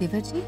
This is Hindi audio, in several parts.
देवर जी,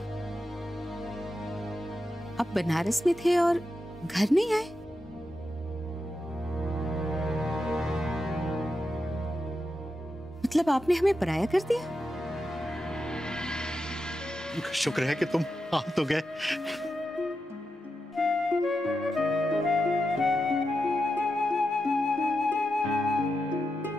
आप बनारस में थे और घर नहीं आए? मतलब आपने हमें पराया कर दिया? शुक्र है कि तुम आ तो गए।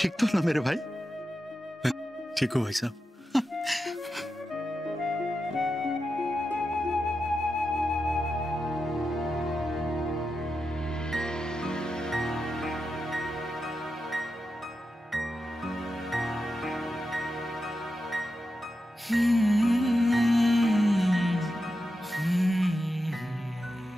ठीक तो ना मेरे भाई? ठीक हो भाई साहब।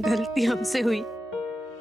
गलती हमसे हुई।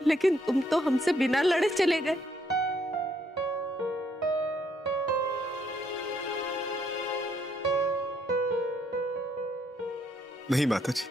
लेकिन तुम तो हमसे बिना लड़े चले गए। नहीं माता जी।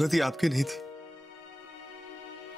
गलती आपकी नहीं थी।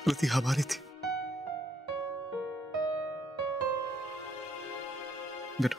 गलती हमारी थी। बैठो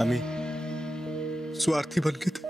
हमें स्वार्थी बन गए थे।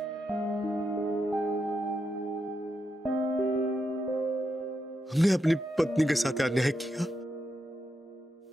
हमने अपनी पत्नी के साथ अन्याय किया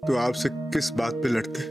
तो आपसे किस बात पे लड़ते?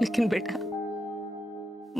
लेकिन बेटा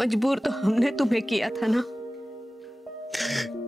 मजबूर तो हमने तुम्हें किया था ना?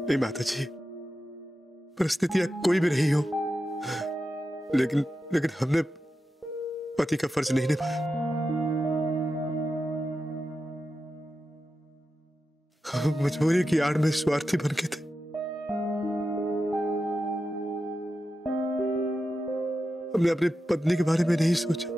नहीं माता जी परिस्थितियाँ कोई भी रही हो लेकिन लेकिन हमने पति का फ़र्ज़ नहीं निभाया। मजबूरी की आड़ में स्वार्थी बन के थे। हमने अपनी पत्नी के बारे में नहीं सोचा,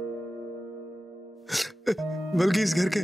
बल्कि इस घर के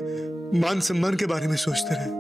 मान सम्मान के बारे में सोचते रहे।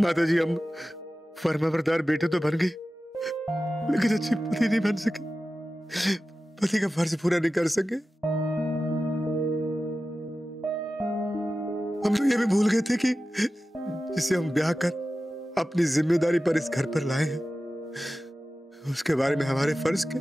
माता जी हम फर्माबरदार बेटे तो बन गए, लेकिन अच्छी पति नहीं बन सके। पति का फ़र्ज़ पूरा नहीं कर सके। हम तो ये भी भूल गए थे कि जिसे हम ब्याह कर अपनी ज़िम्मेदारी पर इस घर पर लाए हैं, उसके बारे में हमारे फ़र्ज़ के।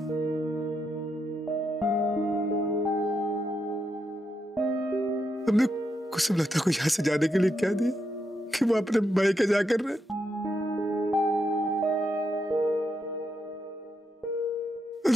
हमने कुसुम लता को यहाँ से जाने के लिए क्या दिया कि वो अपने मायके जाकर रहे।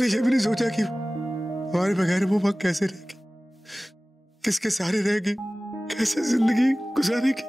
ये भी नहीं सोचा कि हमारे बगैर वो वहाँ कैसे रहेगी? किसके सहारे रहेगी? कैसे ज़िंदगी गुजारेगी?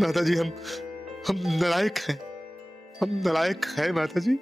माता जी हम हम नालायक हैं। हम नालायक हैं माता जी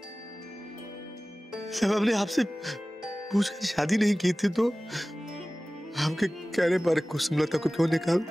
जब हमने आपसे पूछकर शादी नहीं की थी तो आपके कहने पर कुसुमलता को क्यों निकाल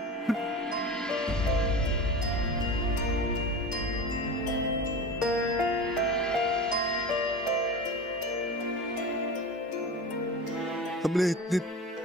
हमने इतने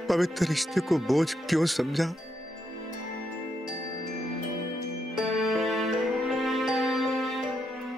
पवित्र रिश्ते को बोझ क्यों समझा?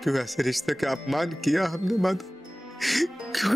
क्यों ऐसे रिश्ते का अपमान किया हमने माता क्यों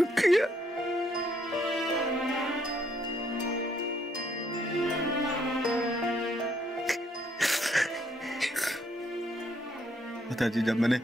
पिताजी, जब मैंने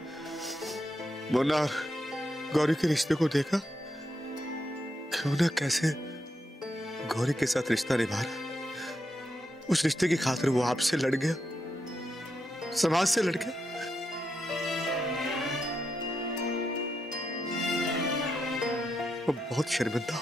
और गौरी के रिश्ते को देखा कि उन्हें कैसे गौरी के साथ रिश्ता निभा रहा उस रिश्ते की खातिर वो आपसे लड़ गया, समाज से लड़ गया। वो बहुत शर्मिंदा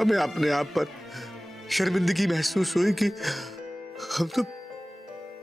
हमें अपने आप पर शर्मिंदगी महसूस हुई कि हम तो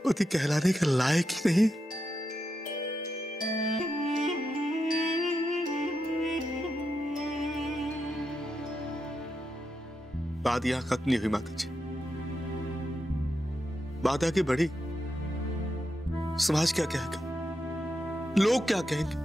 पति कहलाने के लायक ही नहीं। बात यहाँ खत्म नहीं हुई माता जी बात आगे बढ़ी। समाज क्या कहेगा? लोग क्या कहेंगे?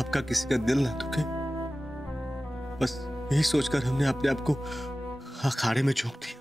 आपका किसी का दिल ना दुखे। बस यही सोचकर हमने अपने आप को अखाड़े में झोंक दिया।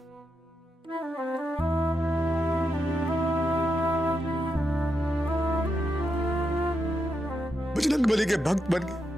बजरंग बली के भक्त बन गए।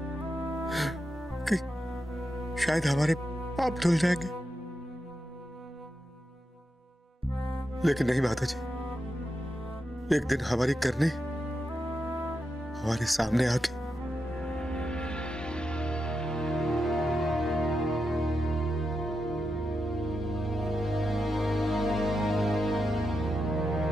शायद हमारे पाप धुल जाएँगे। लेकिन नहीं माता जी, एक दिन हमारी करने हमारे सामने आके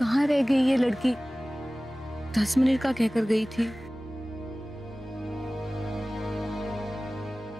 कहाँ रह गई ये लड़की? दस मिनट का कहकर गई थी।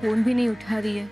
फ़ोन भी नहीं उठा रही है।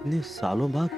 इतने सालों बाद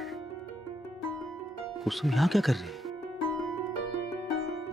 कुसुम यहाँ क्या कर रही है?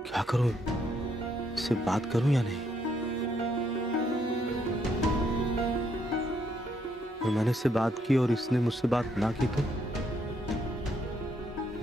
क्या करूँ? इससे बात करूँ या नहीं? और मैंने इससे बात की और इसने मुझसे बात ना की तो?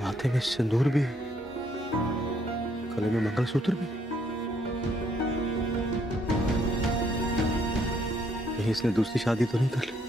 माथे में सिंदूर भी है। गले में मंगलसूत्र भी कहीं इसने दूसरी शादी तो नहीं कर ली?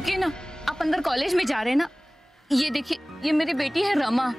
रुकिए ना। आप अंदर कॉलेज में जा रहे हैं ना। ये देखिए ये मेरी बेटी है रमा।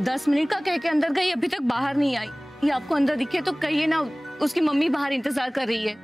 दस मिनट का कह के अंदर गई अभी तक बाहर नहीं आई। ये आपको अंदर दिखे तो कहिए ना उसकी मम्मी बाहर इंतज़ार कर रही है।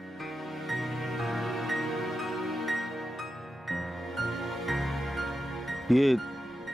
ये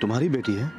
तुम्हारी बेटी है?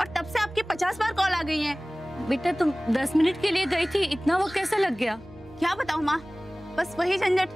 और तब से आपकी पचास बार कॉल आ गई है। बेटा तुम दस मिनट के लिए गई थी इतना वो कैसे लग गया? क्या बताऊ माँ? बस वही झंझट।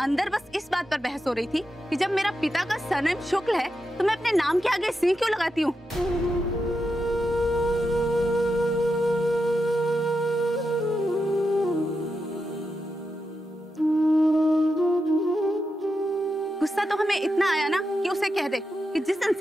अंदर बस इस बात पर बहस हो रही थी कि जब मेरा पिता का सरनेम शुक्ल है तो मैं अपने नाम के आगे सिंह क्यों लगाती हूँ?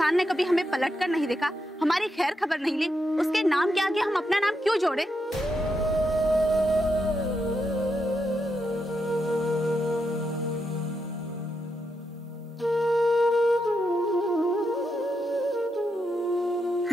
इंसान ने कभी हमें पलट कर नहीं देखा, हमारी खैर खबर नहीं ली, उसके नाम के आगे हम अपना नाम क्यों जोड़े?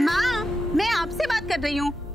माँ, मैं आपसे बात कर रही हूँ।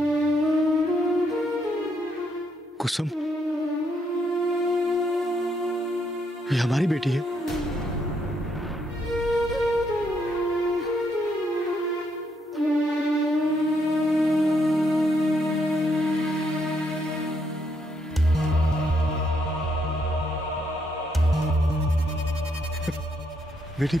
ये हमारी बेटी है। बेटी।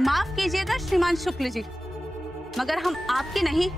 माफ़ कीजिएगा श्रीमान शुक्ल जी। मगर हम आपकी नहीं,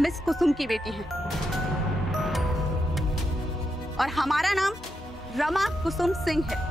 मिस कुसुम की बेटी हैं। और हमारा नाम रमा कुसुम सिंह है।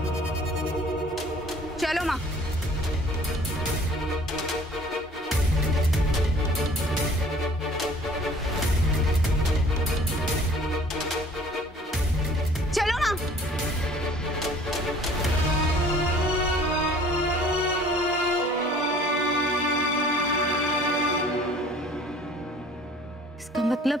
मतलब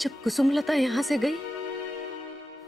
जब कुसुमलता यहाँ से गई,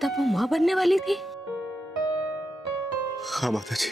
तब वो माँ बनने वाली थी? हाँ माता जी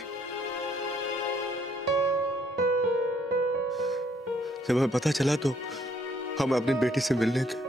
जब हमें पता चला तो हम अपनी बेटी से मिलने गए।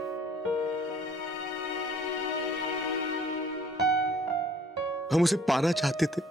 हम उसे पाना चाहते थे,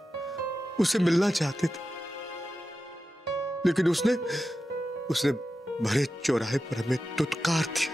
उसे मिलना चाहते थे। लेकिन उसने उसने भरे चौराहे पर हमें तुतकार थी।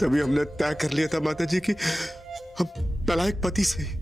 तभी हमने तय कर लिया था माता जी कि हम नालायक पति से ही,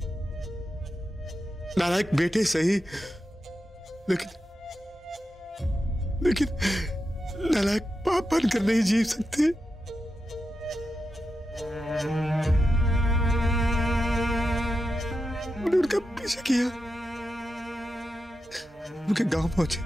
नालायक बेटे से ही, लेकिन लेकिन नालायक पाप बनकर नहीं जी सकते। किया? उनके गाँव पहुँचे।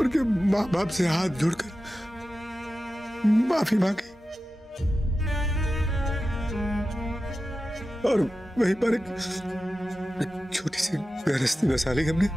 उनके माँ बाप से हाथ जोड़कर माफ़ी मांगी। और वहीं पर एक छोटी सी गृहस्थी बसा ली हमने।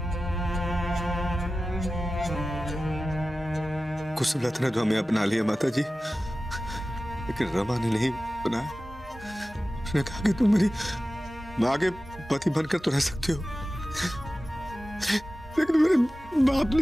कुसुम लता ने तो हमें अपना लिया माता जी लेकिन रमा ने नहीं बनाया। उसने कहा कि तुम मेरी माँ के पति बनकर तो रह सकते हो। लेकिन मेरे बाप ने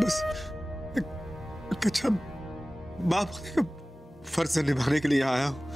बस एक अच्छा बाप होने का फ़र्ज़ निभाने के लिए आया हूँ।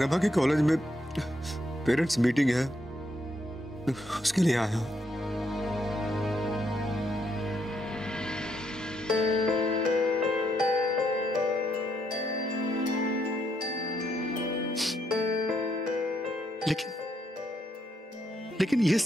रमा के कॉलेज में पेरेंट्स मीटिंग है। उसके लिए आया हूँ।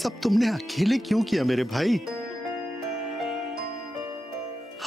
सब तुमने अकेले क्यों किया मेरे भाई?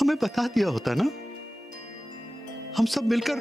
हमें बता दिया होता ना? हम सब मिलकर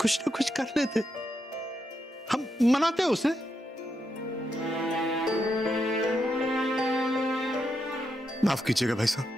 कुछ ना कुछ कर लेते हम मनाते उसे। माफ़ कीजिएगा भाई साहब।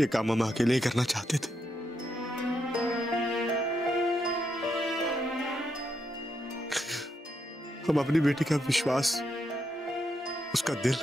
ये काम हम अकेले ही करना चाहते थे। हम अपनी बेटी का विश्वास, उसका दिल,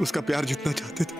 उसका प्यार जीतना चाहते थे।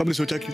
हमने सोचा कि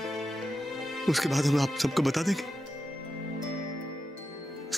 उसके बाद हम आप सबको बता देंगे।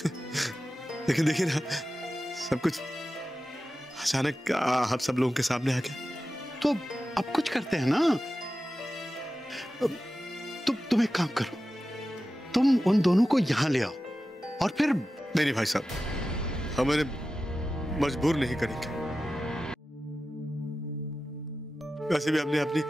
लेकिन देखिए ना, सब कुछ अचानक आप सब लोगों के सामने आ गया। तो अब कुछ करते हैं ना? तुम तुम एक काम करो। तुम उन दोनों को यहाँ ले आओ। और फिर नहीं भाई साहब, हम हमारे मजबूर नहीं करेंगे। वैसे भी हमने अपनी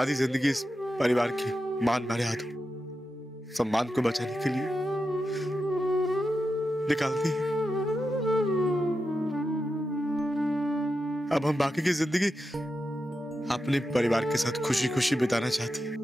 आधी ज़िंदगी इस परिवार की मान मारे हाथों, सम्मान को बचाने के लिए निकाल दी है। अब हम बाकी की ज़िंदगी अपने परिवार के साथ खुशी खुशी बिताना चाहते हैं।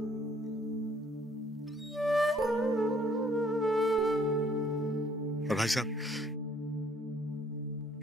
और भाई साहब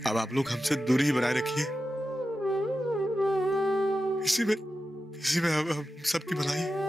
अब आप लोग हमसे दूरी ही बनाए रखिए। इसी में इसी में हम, हम सबकी भलाई।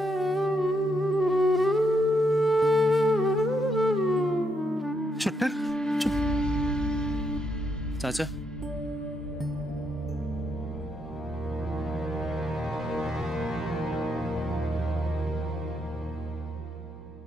चाचा।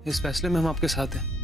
इस फैसले में हम आपके साथ हैं।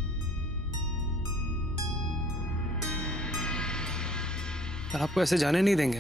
आपको ऐसे जाने नहीं देंगे।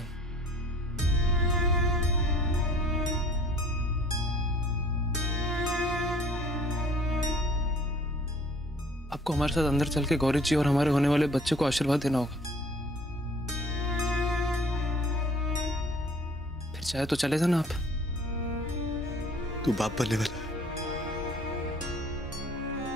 आपको हमारे साथ अंदर चल के गौरी जी और हमारे होने वाले बच्चे को आशीर्वाद देना होगा। फिर चाहे तो चले जाना आप। तू बाप बनने वाला है।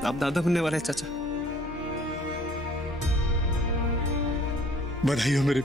आप दादा बनने वाले हैं चाचा। बधाई हो मेरे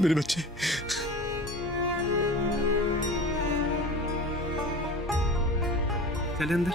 मेरे बच्चे। चले अंदर।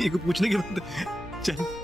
ये को पूछने के बाद। चल।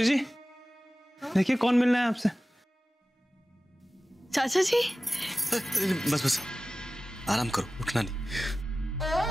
गौरी जी। देखिए कौन मिलना है आपसे? चाचा जी? बस बस। आराम करो उठना नहीं।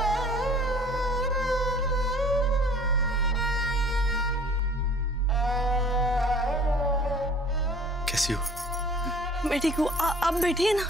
कैसी हो? मैं ठीक हूँ आ- आप बैठिए ना।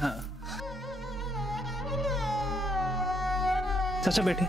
हाँ। चाचा बैठे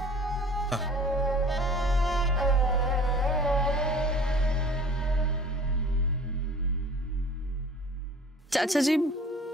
चाचा जी,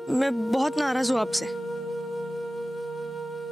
मैं बहुत नाराज़ हूँ आपसे।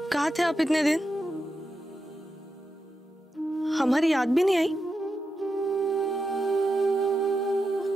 कहा थे आप इतने दिन? हमारी याद भी नहीं आई।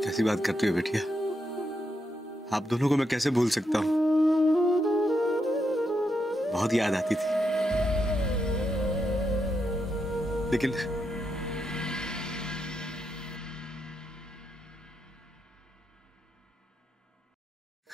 कैसी बात करती हो बेटिया? आप दोनों को मैं कैसे भूल सकता हूँ? बहुत याद आती थी। लेकिन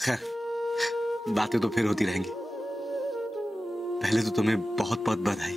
खैर, बातें तो फिर होती रहेंगी। पहले तो तुम्हें बहुत बहुत बधाई।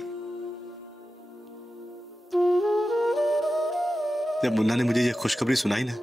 जब मुन्ना ने मुझे ये खुशखबरी सुनाई ना,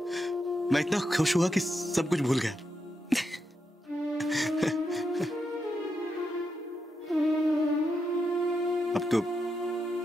मैं इतना खुश हुआ कि सब कुछ भूल गया। अब तो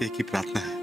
एक ही प्रार्थना है।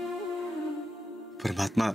परमात्मा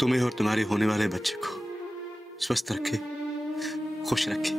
तुम्हें और तुम्हारे होने वाले बच्चे को स्वस्थ रखे। खुश रखे।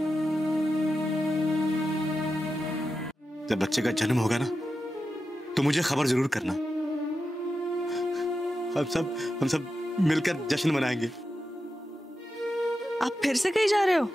जब बच्चे का जन्म होगा ना तो मुझे खबर ज़रूर करना। हम सब हम सब मिलकर जश्न मनाएँगे। आप फिर से कहीं जा रहे हो?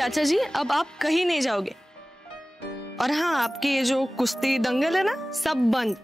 चाचा जी, अब आप कहीं नहीं जाओगे। और हाँ आपके ये जो कुश्ती दंगल है ना, सब बंद।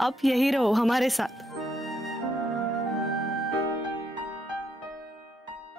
अब यही रहो, हमारे साथ।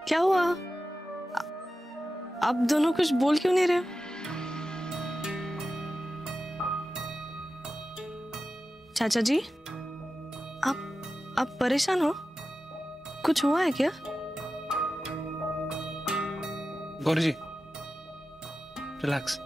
क्या हुआ? आप दोनों कुछ बोल क्यों नहीं रहे हो? चाचा जी, आप आप परेशान हो? कुछ हुआ है क्या? गौरी जी रिलैक्स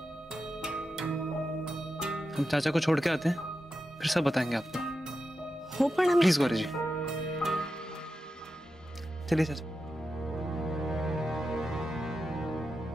हम चाचा को छोड़ के आते हैं फिर सब बताएँगे आपको। हो पर हम प्लीज़ गौरी जी चलिए चाचा।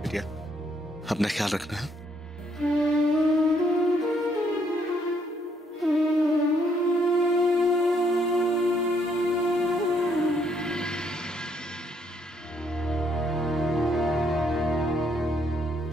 बेटिया अपना ख्याल रखना है?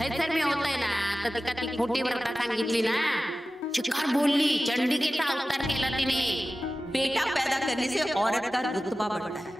हैसर में होतंय ना तर ती का ती खोटी व्रता सांगितली ना. चिकार बोलली चंडिकेचा अवतार केला तिने. बेटा पैदा करने से औरत का रुतबा बढ़ता है।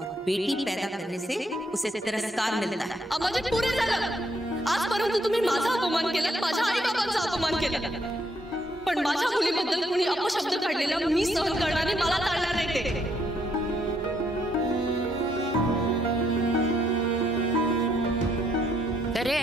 और बेटी पैदा करने से उसे तिरस्कार मिलता है। अब माझे पुरे झालं आजपर्यंत तुम्ही माझा अपमान केला माझ्या आई बाबांचा अपमान केला। पण माझ्या मुलीबद्दल कुणी अपशब्द काढलेला मी सहन करणारे मला चालणार नाही ते. अरे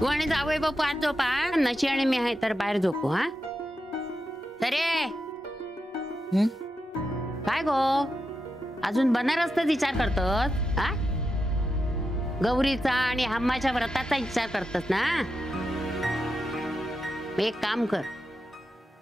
तू आणि जावई बापू आज झोपा नशी आणि मी आहे तर बाहेर झोपू हा? अरे काय गो? अजून बनारसचा विचार करतोस हा? गौरीचा आणि हम्माच्या व्रताचा विचार करतस ना? एक काम कर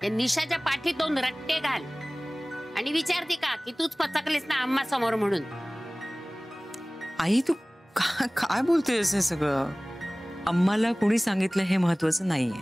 त्या निशाच्या पाठीत दोन रट्टे घाल आणि विचारते का की तूच पचकलीस ना अम्मा समोर म्हणून? आई तू का, काय बोलतेस हे सगळं? आम्हाला कोणी सांगितलं हे महत्वाचं नाहीये.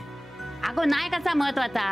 अगो नाही कसा महत्त्वाचा?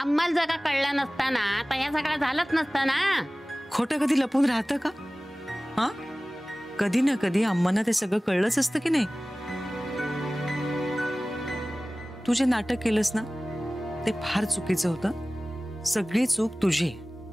आम्हाला जर का कळलं नसताना तर ह्या सगळं झालंच नसतं ना? खोटं कधी लपून राहतं का? हा? कधी ना कधी अम्मांना ते सगळं कळलंच असतं की नाही? तू जे नाटक केलंस ना ते फार चुकीचं होतं. सगळी चूक तुझी.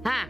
हा.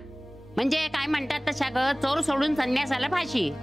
म्हणजे काय म्हणतात तशा ग? चोर सोडून संन्यासाला फाशी.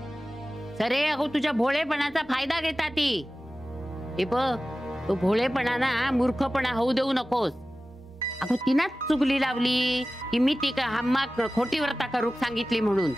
सरे अगो तुझ्या भोळेपणाचा फायदा घेता ती. हे बघ तो भोळेपणा ना मूर्खपणा होऊ देऊ नकोस. अगो तिनाच चुगली लावली की मी ती का हम्मा खोटी व्रता करूक सांगितली म्हणून.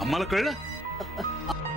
आम्हाला कळलं?